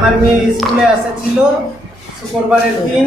আমার মেয়ে স্কুলে এসেছিল শুক্রবারের দিন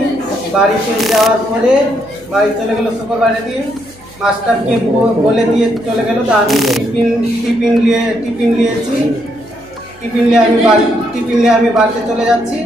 বাড়িতে যাওয়ার পরে বাড়ি চলে গেল শুক্রবারের দিন। মাস্টারকে বলে দিয়ে চলে গেল, তো আমি টিফিন টিফিন নিয়ে, টিফিন নিয়েছি। টিফিন নিয়ে আমি বাড়ি, টিফিন নিয়ে আমি বাড়িতে চলে যাচ্ছি।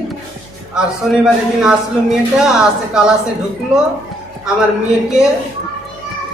আর শনিবারের দিন আসলো মেয়েটা, আসে কালাসে ঢুকলো। আমার মেয়েকে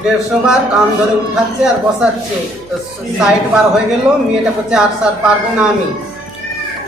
দেড়শো বার কান ধরে উঠাচ্ছে আর বসাচ্ছে। তো সাইড বার হয়ে গেল, মেয়েটা বলছে আর স্যার পারব না আমি।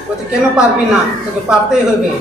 বলছে কেন পারবি না? তোকে পারতেই হবে।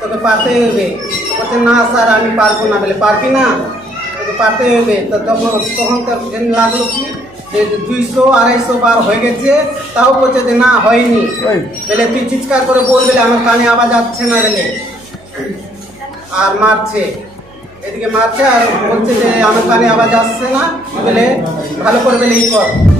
তোকে পারতেই হবে। বলছে না স্যার আমি পারব না। বলে পারবি না? তোকে পারতেই হবে। তো তখন তখন তো লাগল কি? যে দুইশো আড়াইশো বার হয়ে গেছে তাও বলছে যে না হয়নি। বলে তুই চিৎকার করে বলবে আমার কানে আওয়াজ আসছে না বলে। আর মারছে।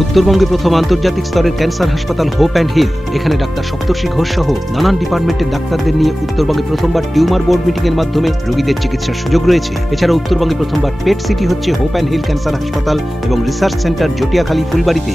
উত্তরবঙ্গে প্রথম আন্তর্জাতিক স্তরের ক্যান্সার হাসপাতাল হোপ অ্যান্ড হিল, এখানে ডাক্তার সপ্তর্ষি ঘোষ সহ নানান ডিপার্টমেন্টের ডাক্তারদের নিয়ে উত্তরবঙ্গে প্রথমবার টিউমার বোর্ড মিটিং এর মাধ্যমে রোগীদের চিকিৎসার সুযোগ রয়েছে। এছাড়া উত্তরবঙ্গে প্রথমবার পেট সিটি হচ্ছে হোপ অ্যান্ড হিল ক্যান্সার হাসপাতাল এবং রিসার্চ সেন্টার জটিয়াখালী ফুলবাড়িতে।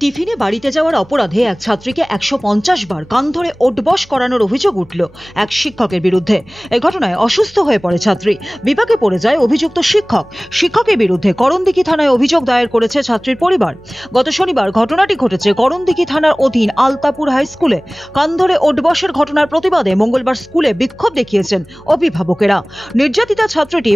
টিফিনে বাড়িতে যাওয়ার অপরাধে এক ছাত্রীকে একশো পঞ্চাশ বার কান ধরে ওটবস করানোর অভিযোগ উঠল এক শিক্ষকের বিরুদ্ধে। এ ঘটনায় অসুস্থ হয়ে পড়ে ছাত্রী। বিপাকে পড়ে যায় অভিযুক্ত শিক্ষক। শিক্ষকের বিরুদ্ধে করণদিঘি থানায় অভিযোগ দায়ের করেছে ছাত্রীর পরিবার। গত শনিবার ঘটনাটি ঘটেছে করণদিঘি থানার অধীন আলতাপুর হাই স্কুলে। কান ধরে ওটবসের ঘটনার প্রতিবাদে মঙ্গলবার স্কুলে বিক্ষোভ দেখিয়েছেন অভিভাবকেরা। নির্যাতিতা ছাত্রীটি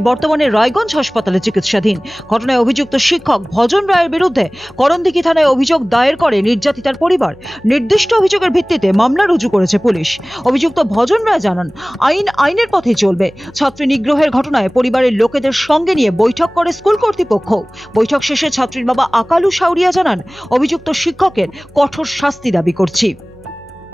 বর্তমানে রায়গঞ্জ হাসপাতালে চিকিৎসাধীন। ঘটনায় অভিযুক্ত শিক্ষক ভজন রায়ের বিরুদ্ধে করণদিঘি থানায় অভিযোগ দায়ের করে নির্যাতিতার পরিবার। নির্দিষ্ট অভিযোগের ভিত্তিতে মামলা রুজু করেছে পুলিশ। অভিযুক্ত ভজন রায় জানান, আইন আইনের পথে চলবে। ছাত্রী নিগ্রহের ঘটনায় পরিবারের লোকেদের সঙ্গে নিয়ে বৈঠক করে স্কুল কর্তৃপক্ষ। বৈঠক শেষে ছাত্রীর বাবা আকালু সাউরিয়া জানান, অভিযুক্ত শিক্ষকের কঠোর শাস্তি দাবি করছি।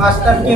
মাস্টারকে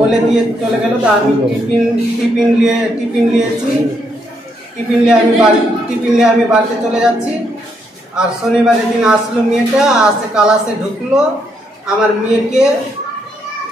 বলে দিয়ে চলে গেল, তো আমি টিফিন টিফিন নিয়ে, টিফিন নিয়েছি। টিফিন নিয়ে আমি টিফিন নিয়ে আমি বাড়িতে চলে যাচ্ছি। আর শনিবারের দিন আসলো মেয়েটা, আসে কালাসে ঢুকলো। আমার মেয়েকে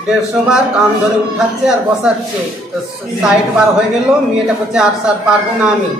দেড়শো বার কান ধরে উঠাচ্ছে আর বসাচ্ছে। তো সাইড বার হয়ে গেল, মেয়েটা বলছে, আর সার পারব না আমি।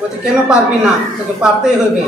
বলছে, কেন পারবি না? তোকে পারতেই হবে।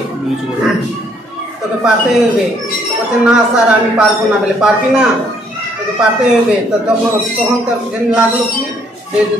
তোকে পারতেই হবে। বলছে, না স্যার, আমি পারব না। বলে, পারবি না? তোকে পারতেই হবে। তো তখন তখন তো লাগল কি?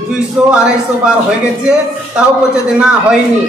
দুইশো আড়াইশো বার হয়ে গেছে তাও বলছে যে না হয়নি।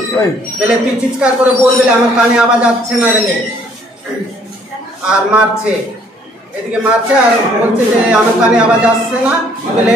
বলে তুই চিৎকার করে বল বলে আমার কানে আওয়াজ আসছে না বলে। আর মারছে। এদিকে মারছে আর বলছে যে আমার কানে আওয়াজ আসছে না বলে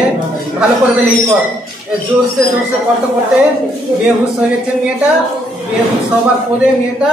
ভালো করে বলে ই কর। জোরসে জোরসে করতে করতে বেহুশ হয়ে গেছে মেয়েটা। বেহুশ হবার পরে মেয়েটা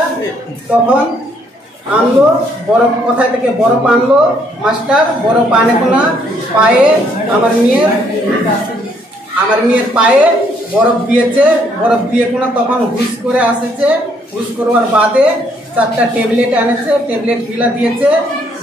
তখন আনলো বরফ কোথায় থেকে বরফ আনলো? মাস্টার বরফ আনে কোনা? পায়ে আমার মেয়ের আমার মেয়ের পায়ে বরফ দিয়েছে বরফ দিয়ে কোনো তখন হুস করে আসেছে। হুস করবার বাদে চারটা ট্যাবলেট এনেছে ট্যাবলেট গিলা দিয়েছে।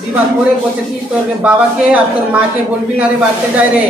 দিবার করে বলছে কি তোর বাবাকে আর তোর মাকে বলবি না রে বাড়তে যায় রে।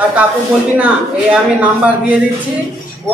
আর কাকু বলবি না এই আমি নাম্বার দিয়ে দিচ্ছি।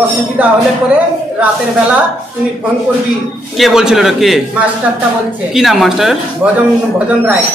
অসুবিধা হলে পরে রাতের বেলা তুমি ফোন করবি। কে বলছিল কে? মাস্টারটা বলছে। কি নাম মাস্টার ভজন ভজন রায়।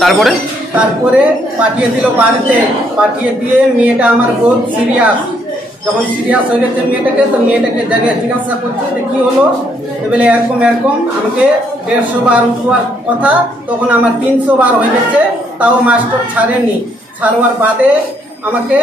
তারপরে? তারপরে পাঠিয়ে দিল বাড়িতে, পাঠিয়ে দিয়ে মেয়েটা আমার বহুত সিরিয়াস যখন সিরিয়াস হয়ে গেছে মেয়েটাকে, তো মেয়েটাকে জায়গায় জিজ্ঞাসা করছে যে কী হলো? বলে, এরকম এরকম, আমাকে দেড়শো বার উঠবার কথা। তখন আমার তিনশো বার হয়ে গেছে, তাও মাস্টার ছাড়েনি। ছাড়বার বাদে আমাকে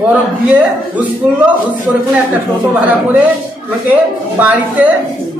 বরফ দিয়ে হুস করল, হুস করে কোনো একটা টোটো ভাড়া করে ওকে বাড়িতে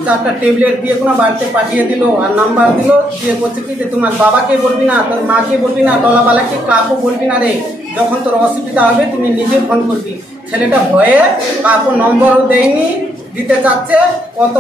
চারটা ট্যাবলেট দিয়ে কোনো বাড়িতে পাঠিয়ে দিল আর নাম্বার দিল, দিয়ে বলছে কি যে তোমার বাবাকে বলবি না, তোর মাকে বলবি না, তলাবালাকে কাকু বলবি না রে। যখন তোর অসুবিধা হবে তুমি নিজে ফোন করবি। ছেলেটা ভয়ে কাকু নম্বরও দেয়নি, দিতে চাচ্ছে, কত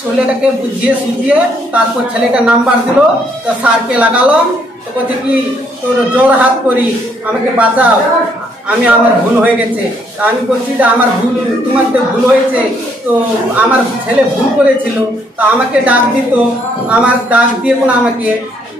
ছেলেটাকে বুঝিয়ে সুঝিয়ে তারপর ছেলেটা নাম্বার দিল, তো স্যারকে লাগালাম তো বলছে কি তোর জোর হাত করি আমাকে বাঁচাও। আমি আমার ভুল হয়ে গেছে। তা আমি বলছি যে আমার ভুল তোমার তো ভুল হয়েছে তো আমার ছেলে ভুল করেছিল তা আমাকে ডাক দিত। আমার ডাক দিয়ে কোনো আমাকে।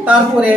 তারপরে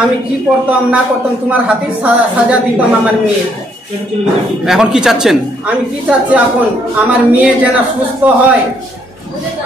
আমি কি করতাম না করতাম তোমার হাতে সাজা দিতাম আমার মেয়ে। এখন কি চাচ্ছেন? আমি কি চাচ্ছি এখন? আমার মেয়ে যেন সুস্থ হয়।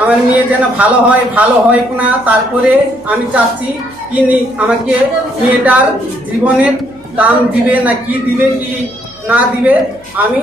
আমার মেয়ে যেন ভালো হয় ভালো হয় না তারপরে আমি চাচ্ছি কিনি আমাকে মেয়েটার জীবনের দাম দিবে না কি দিবে কি না দিবে আমি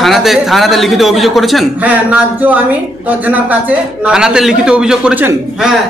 থানাতে কাছে- থানাতে লিখিত অভিযোগ করেছেন? হ্যাঁ ন্যায্য আমি দশজনের কাছে ন্যায্য- থানাতে লিখিত অভিযোগ করেছেন? হ্যাঁ।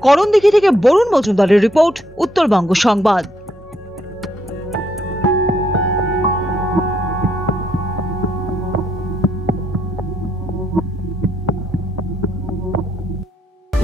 করণদিঘি থেকে বরুণ মজুমদারের রিপোর্ট উত্তরবঙ্গ সংবাদ।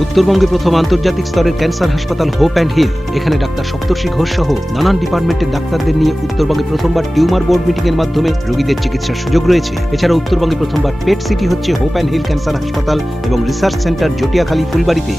উত্তরবঙ্গে প্রথম আন্তর্জাতিক স্তরের ক্যান্সার হাসপাতাল হোপ অ্যান্ড হিল। এখানে ডাক্তার সপ্তর্ষি ঘোষ সহ নানান ডিপার্টমেন্টের ডাক্তারদের নিয়ে উত্তরবঙ্গে প্রথমবার টিউমার বোর্ড মিটিং এর মাধ্যমে রোগীদের চিকিৎসার সুযোগ রয়েছে। এছাড়া উত্তরবঙ্গে প্রথমবার পেট সিটি হচ্ছে হোপ অ্যান্ড হিল ক্যান্সার হাসপাতাল এবং রিসার্চ সেন্টার জটিয়াখালী ফুলবাড়িতে।